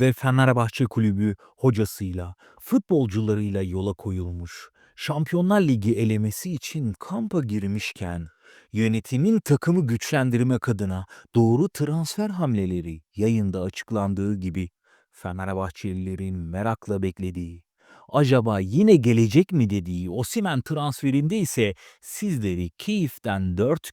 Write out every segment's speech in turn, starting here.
ve Fenerbahçe Kulübü hocasıyla, futbolcularıyla yola koyulmuş. Şampiyonlar Ligi elemesi için kampa girmişken yönetimin takımı güçlendirmek adına doğru transfer hamleleri yayında açıklandığı gibi Fenerbahçelilerin merakla beklediği, acaba yine gelecek mi dediği Osimhen transferinde ise sizleri keyiften dört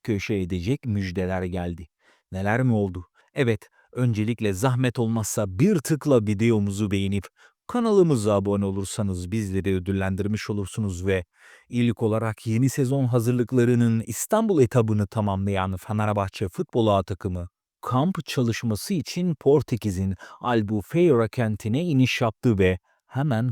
köşe edecek müjdeler geldi. Neler mi oldu? Evet, öncelikle zahmet olmazsa bir tıkla videomuzu beğenip kanalımıza abone olursanız bizleri ödüllendirmiş olursunuz ve ilk olarak yeni sezon hazırlıklarının İstanbul etabını tamamlayan Fenerbahçe futbol ağa takımı kamp çalışması için Portekiz'in Albufeira kentine iniş yaptı ve hemen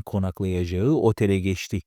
konaklayacağı otele geçti.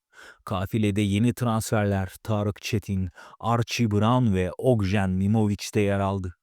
Kafilede yeni transferler Tarık Çetin, Archie Brown ve Ogjen Mimovic de yer aldı.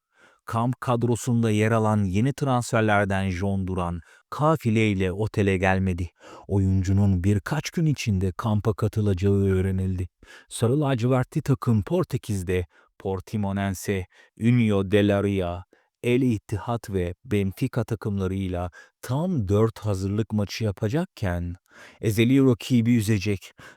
Kamp kadrosunda yer alan yeni transferlerden John Duran kafileyle otele gelmedi. Oyuncunun birkaç gün içinde kampa katılacağı öğrenildi. Sarı lacivertli takım Portekiz'de Portimonense, Union de la Ria, El İttihat ve Benfica takımlarıyla tam 4 hazırlık maçı yapacakken ezeli rakibi üzecek,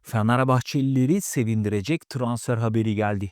Fenerbahçelileri sevindirecek transfer haberi geldi.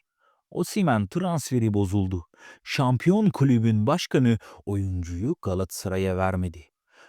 Osimhen transferi bozuldu. Şampiyon kulübün başkanı oyuncuyu Galatasaray'a vermedi.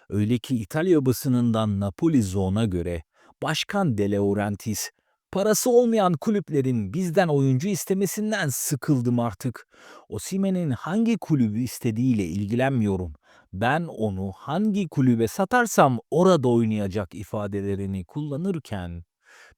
Öyle ki İtalya basınından Napoli Zone'a göre Başkan De Laurentiis parası olmayan kulüplerin bizden oyuncu istemesinden sıkıldım artık. Osimhen'in hangi kulübü istediğiyle ilgilenmiyorum. Ben onu hangi kulübe satarsam orada oynayacak ifadelerini kullanırken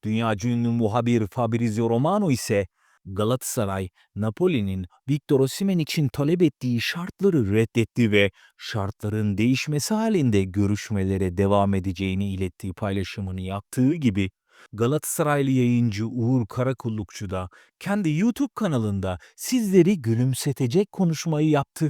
dünyaca ünlü muhabir Fabrizio Romano ise Galatasaray, Napoli'nin Victor Osimhen için talep ettiği şartları reddetti ve şartların değişmesi halinde görüşmelere devam edeceğini ilettiği paylaşımını yaptığı gibi Galatasaraylı yayıncı Uğur Karakullukçu da kendi YouTube kanalında sizleri gülümsetecek konuşmayı yaptı.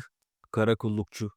Karakullukçu,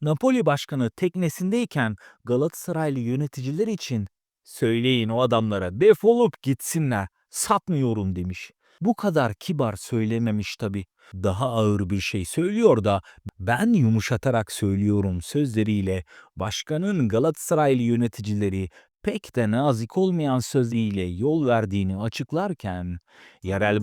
Napoli başkanı teknesindeyken Galatasaraylı yöneticiler için söyleyin o adamlara defolup gitsinler satmıyorum demiş. Bu kadar kibar söylememiş tabi. Daha ağır bir şey söylüyor da ben yumuşatarak söylüyorum sözleriyle başkanın Galatasaraylı yöneticileri pek de nazik olmayan sözüyle yol verdiğini açıklarken yerel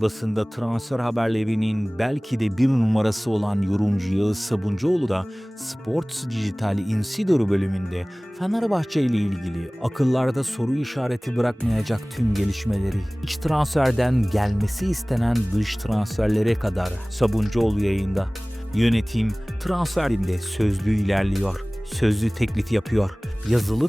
basında transfer haberlerinin belki de bir numarası olan yorumcu Yağız Sabuncuoğlu da Sports Dijital Insider bölümünde Fenerbahçe ile ilgili akıllarda soru işareti bırakmayacak tüm gelişmeleri, iç transferden gelmesi istenen dış transferlere kadar Sabuncuoğlu yayında. Yönetim transferinde sözlü ilerliyor. Sözlü teklif yapıyor. Yazılı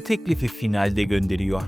teklifi finalde gönderiyor.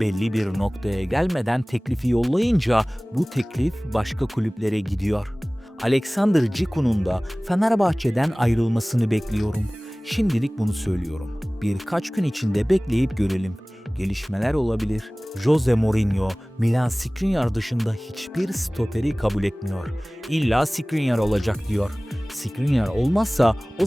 Belli bir noktaya gelmeden teklifi yollayınca bu teklif başka kulüplere gidiyor. Alexander Ciku'nun da Fenerbahçe'den ayrılmasını bekliyorum. Şimdilik bunu söylüyorum. Birkaç gün içinde bekleyip görelim. Gelişmeler olabilir. Jose Mourinho, Milan Skriniar dışında hiçbir stoperi kabul etmiyor. İlla Skriniar olacak diyor. Skriniar olmazsa o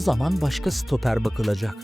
zaman başka stoper bakılacak.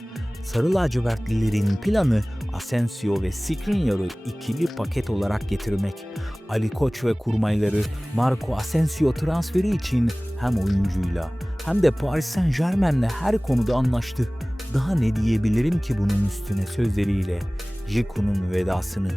Sarı lacivertlilerin planı Asensio ve Skriniar'ı ikili paket olarak getirmek. Ali Koç ve kurmayları Marco Asensio transferi için hem oyuncuyla hem de Paris Saint Germain'le her konuda anlaştı. Daha ne diyebilirim ki bunun üstüne sözleriyle Jiku'nun vedasını,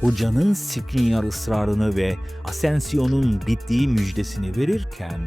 hocanın Skriniar ısrarını ve Asensio'nun bittiği müjdesini verirken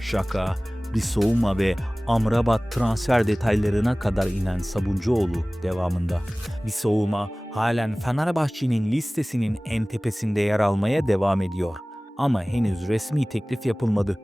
şaka, bir soğuma ve Amrabat transfer detaylarına kadar inen Sabuncuoğlu devamında. Bir soğuma halen Fenerbahçe'nin listesinin en tepesinde yer almaya devam ediyor. Ama henüz resmi teklif yapılmadı.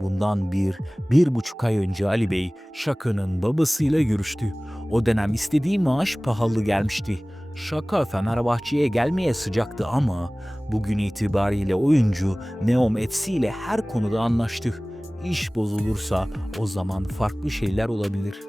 Bundan bir, bir buçuk ay önce Ali Bey Şaka'nın babasıyla görüştü. O dönem istediği maaş pahalı gelmişti. Şaka Fenerbahçe'ye gelmeye sıcaktı ama bugün itibariyle oyuncu Neom FC ile her konuda anlaştı. İş bozulursa o zaman farklı şeyler olabilir.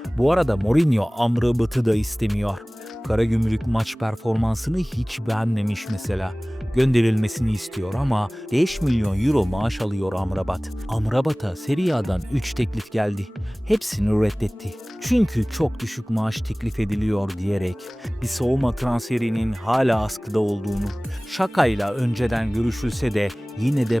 Bu arada Mourinho Amrabat'ı da istemiyor. Karagümrük maç performansını hiç beğenmemiş mesela. Gönderilmesini istiyor ama 5 milyon euro maaş alıyor Amrabat. Amrabat'a Serie A'dan 3 teklif geldi. Hepsini reddetti. Çünkü çok düşük maaş teklif ediliyor diyerek bir soğuma transferinin hala askıda olduğunu, şakayla önceden görüşülse de yine de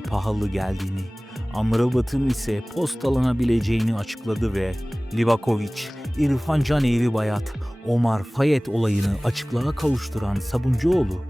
pahalı geldiğini, Amrabat'ın ise postalanabileceğini açıkladı ve Livakovic İrfan Can Eğri Bayat, Omar Fayet olayını açıklığa kavuşturan Sabuncuoğlu,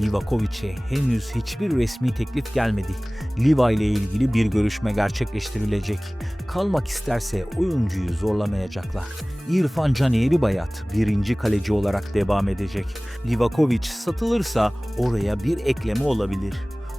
Livakovic'e henüz hiçbir resmi teklif gelmedi. Liva ile ilgili bir görüşme gerçekleştirilecek. Kalmak isterse oyuncuyu zorlamayacaklar. İrfan Can Eğribayat birinci kaleci olarak devam edecek. Livakovic satılırsa oraya bir ekleme olabilir.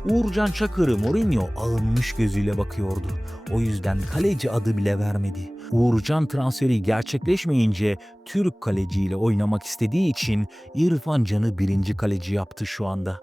Uğurcan Çakır'ı Mourinho alınmış gözüyle bakıyordu. O yüzden kaleci adı bile vermedi. Uğurcan transferi gerçekleşmeyince Türk kaleciyle oynamak istediği için İrfan Can'ı birinci kaleci yaptı şu anda.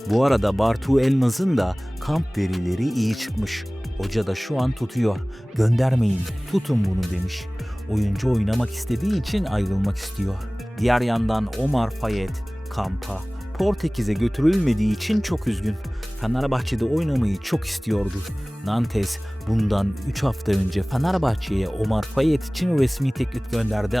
Bu arada Bartu Elmaz'ın da kamp verileri iyi çıkmış. Hoca da şu an tutuyor. Göndermeyin, tutun bunu demiş. Oyuncu oynamak istediği için ayrılmak istiyor. Diğer yandan Omar Fayet kampa Portekiz'e götürülmediği için çok üzgün. Fenerbahçe'de oynamayı çok istiyordu. Nantes bundan 3 hafta önce Fenerbahçe'ye Omar Fayet için resmi teklif gönderdi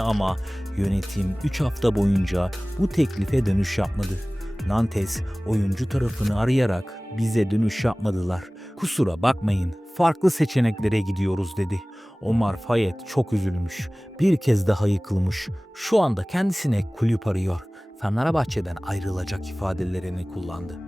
ama yönetim 3 hafta boyunca bu teklife dönüş yapmadı. Nantes oyuncu tarafını arayarak bize dönüş yapmadılar. Kusura bakmayın farklı seçeneklere gidiyoruz dedi. Omar Fayet çok üzülmüş. Bir kez daha yıkılmış. Şu anda kendisine kulüp arıyor. Fenerbahçe'den ayrılacak ifadelerini kullandı.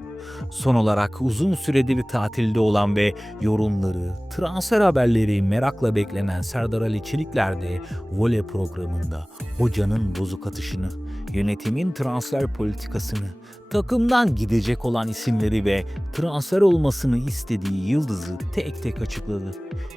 Son olarak uzun süredir tatilde olan ve yorumları, transfer haberleri merakla beklenen Serdar Ali Çelikler de voley programında hocanın bozuk atışını, yönetimin transfer politikasını, takımdan gidecek olan isimleri ve transfer olmasını istediği yıldızı tek tek açıkladı.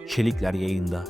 Çelikler yayında.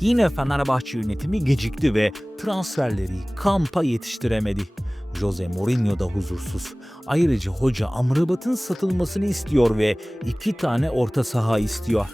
Yine Fenerbahçe yönetimi gecikti ve transferleri kampa yetiştiremedi. Jose Mourinho da huzursuz. Ayrıca hoca Amrabat'ın satılmasını istiyor ve iki tane orta saha istiyor.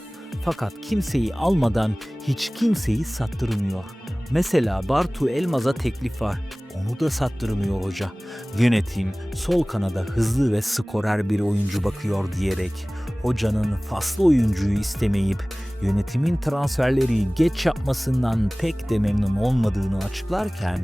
Fakat kimseyi almadan hiç kimseyi sattırmıyor. Mesela Bartu Elmaz'a teklif var. Onu da sattırmıyor hoca. Yönetim sol kanada hızlı ve skorer bir oyuncu bakıyor diyerek hocanın faslı oyuncuyu istemeyip yönetimin transferleri geç yapmasından pek de memnun olmadığını açıklarken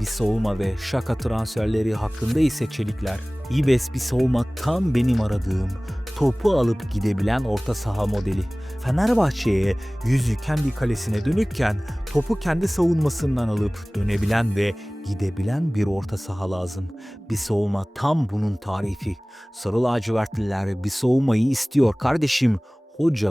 bir savunma ve şaka transferleri hakkında ise çelikler. İbes bir savunma tam benim aradığım, topu alıp gidebilen orta saha modeli. Fenerbahçe'ye yüzü kendi kalesine dönükken topu kendi savunmasından alıp dönebilen ve gidebilen bir orta saha lazım. Bir savunma tam bunun tarifi. Sarı lacivertliler bir savunmayı istiyor kardeşim. Hoca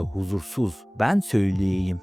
huzursuz. Ben söyleyeyim.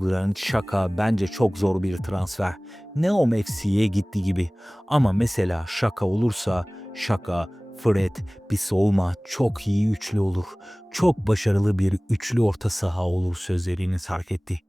Granit Xhaka bence çok zor bir transfer. Neom FC'ye gitti gibi. Ama mesela Xhaka olursa Xhaka, Fred, bir savunma çok iyi üçlü olur. Çok başarılı bir üçlü orta saha olur sözlerini sarf etti.